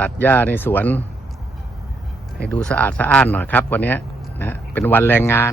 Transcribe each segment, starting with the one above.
ตัดหญ้าในสวน ให้ดูสะอาดสะอ้านหน่อยครับ วันนี้นะเป็นวันแรงงาน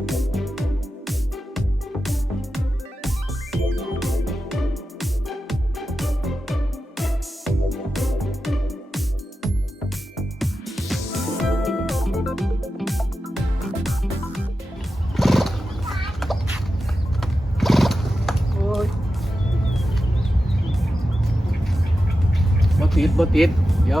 บ่ติดบ่ติด เดี๋ยว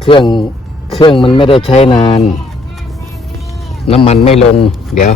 เครื่องเครื่องมันไม่ได้ใช้นาน น้ำมันไม่ลง เดี๋ยว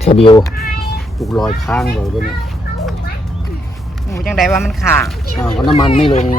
เชอบิวลูกลอยค้างเลยด้วยเนี่ยหมูจังไดว่ามันข่างอ้าวก็น้ำมันไม่ลงไง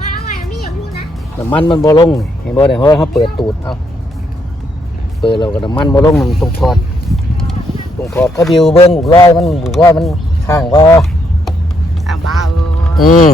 มาใหม่ไม่อย่าพูดนะน้ำมันมันบ่ลง เห็นบ่เนี่ยเพราะว่าเขาเปิดตูดเอาเปิดเราก็น้ำมันบ่ลงมันต้องถอดต้องถอดเขาบิวเบิ้งลูกลอยมันลูกลอยมันข้างบ่อะบ้าเอออืม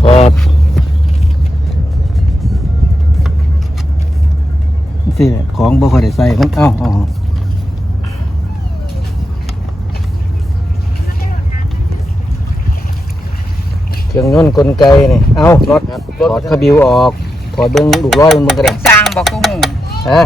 ถอดสิของบ่ค่อยได้ใส่มันเอ้าเอ้าเครื่องยนต์กลไกนี่ เอ้าน็อตถอดคาบิวออก ถอดเบิ้งลูกร้อยมันมันก็ได้สร้างบอกกูหูฮะ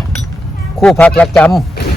คู่พักรักจ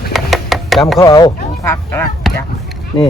ำจำเขาเอาพักรักจับนี่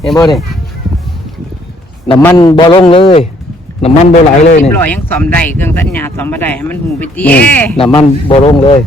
เห็นบ่นี่ น้ำมันบ่ลงเลยน้ำมันบ่ไหลเลยสินี่บร้อยยังซ่อมได้เครื่องสัญญาซ่อมบ่ได้ให้มันหูไปเตี้ยนี่น้ำมันบ่ลงเลย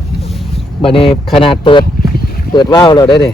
บัดนี้ขนาดเปิด เปิดวาล์วแล้วได้ดิ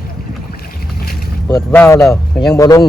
เปิดวาล์วแล้วยังบ่ลง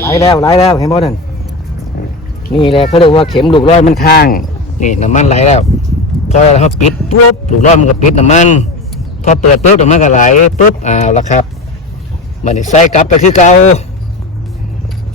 ไหลแล้วไหลแล้วเห็นบ่นั่นนี่แหละเขาเรียกว่าเข็มลูกร้อยมันข้าง นี่น้ำมันไหลแล้วพอเราปิดปุ๊บลูกร้อยมันก็ปิดน้ำมันพอเปิดปุ๊บน้ำมันก็ไหลปุ๊บอ้าวแล้วครับบัดนี้ใส่กลับไปคือเก่า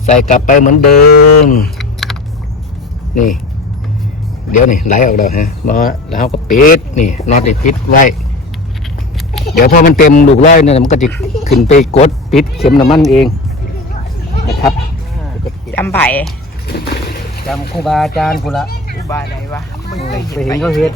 ใส่กลับไปเหมือนเดิม นี่ เดี๋ยวนี่ไหลออกแล้วฮะมาแล้วเราก็ปิดนี่น็อตนี่ปิดไว้ เดี๋ยวพอมันเต็มลูกร้อยเนี่ยมันก็จะขึ้นไปกดปิดเข็มน้ำมันเองนะครับจำไผ่จำครูบาอาจารย์พูละอุบาไดวะมึงเคยไปเห็นเห็นไปเขาเห็ด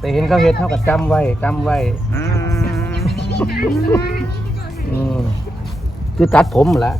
ไปเห็นเขาเห็ดเท่ากับจำไว้จำไว้อืมอืมคือตัดผมแหละ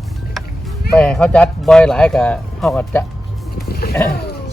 ไปให้เขาจัดบ่อยหลายกับเขาก็จะ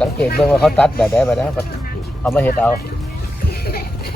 สังเกตเบิ่งว่าเขาตัดแบบไหนแบบไหนเขาก็เอามาเห็ดเอา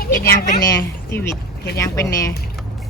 เฮ็ดหยังเป็นแน่ชีวิตเฮ็ดหยังเป็นแน่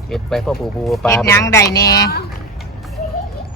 เห็ดไปพ่อปูปูปลาเฮ็ดหยังได้แน่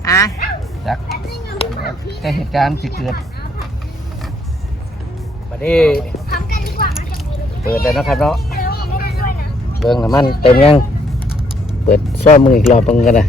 อะจักแต่เหตุการณ์สิเกิดบัดนี้ทำกันดีกว่านะจะมีเปิดแล้วนะครับเนาะเร็วไม่ได้ด้วยนะเบิ่งน้ำมันเต็มยัง เปิดซ่อมมืออีกรอบเบิ่งกันนะ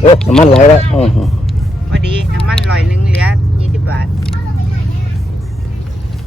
โอ้น้ำมันไหลแล้วอื้อหือพอดีน้ำมันร้อยหนึงเหลือยี่สิบบาท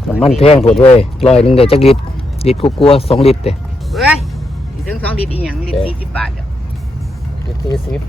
น้ำมันแพงปวดเว้ยร้อยหนึ่งได้จักลิตรลิตรกลัวๆสองลิตรเด้เว้ยถึงสองลิตรอีหยังลิตรสี่สิบบาทเด้อลิตรสี่สิบ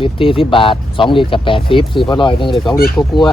ลิตรสี่สิบบาทสองลิตรกับแปดสิบสี่พันร้อยหนึ่งได้สองลิตรกลัว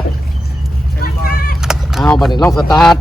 ถึงบ่ๆเอาบัดนี้ลองสตาร์ท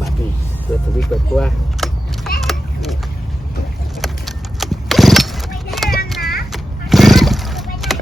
บัดนี้เปิดสวิตช์เปิดตัว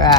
ว่า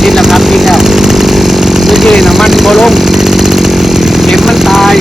ติดแล้วครับติดแล้วเมื่อกี้น้ำมันโบ ลงเข็มมันตาย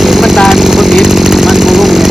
เข็มมันตายมันก็ติดน้ำมันโบลงเนี่ย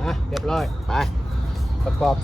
อะเรียบร้อยไปประกอบ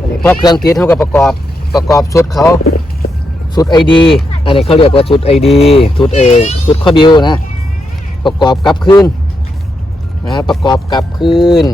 อันนี้พวกเครื่องติดเท่ากับประกอบประกอบชุดเขา ชุดไอดี อันนี้เขาเรียกว่าชุดไอดีชุดเอชุดข้อบิวนะ ประกอบกับคืนนะประกอบกับคืน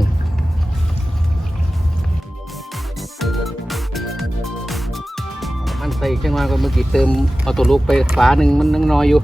มันใส่จังหวะก็เมื่อกี้เติมเอาตัวลูกไปฝาหนึ่งมันนังน้อยอยู่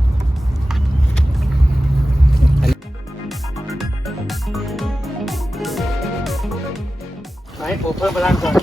ไปปลูกเพิ่มพลังก่อน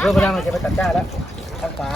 เพิ่มพลังเราจะไปตัดหญ้าแล้วทางขวา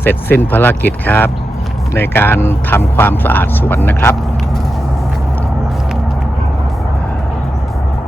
เสร็จสิ้นภารกิจครับ ในการทำความสะอาดสวนนะครับ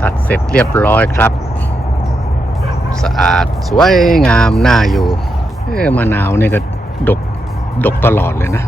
ตัดเสร็จเรียบร้อยครับ สะอาดสวยงามน่าอยู่เอ้มะนาวนี่ก็ดกดกตลอดเลยนะ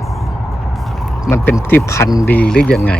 มันเป็นที่พันธุ์ดีหรือยังไง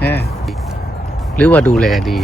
แฮะหรือว่าดูแลดี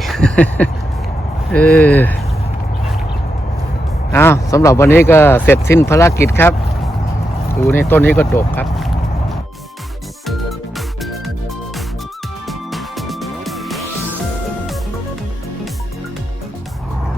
เออเอาสำหรับวันนี้ก็เสร็จสิ้นภารกิจครับ ดูในต้นนี้ก็ดกครับ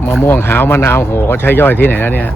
มะม่วงหาวมะนาวโหเขาใช้ย่อยที่ไหนแล้วเนี่ย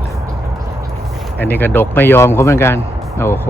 อันนี้ก็ดกไม่ยอมเขาเหมือนกัน โอ้โห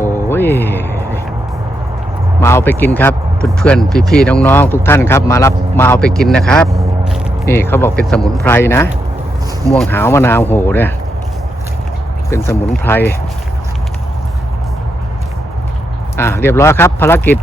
มาเอาไปกินครับ เพื่อนๆพี่ๆน้องๆทุกท่านครับ มารับมาเอาไปกินนะครับ นี่เขาบอกเป็นสมุนไพรนะม่วงหาวมะนาวโหเนี่ย เป็นสมุนไพร อ่าเรียบร้อยครับ ภารกิจ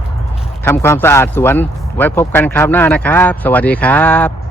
ทำความสะอาดสวนไว้พบกันคราวหน้านะครับ สวัสดีครับ